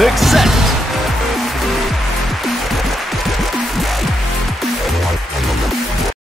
Success!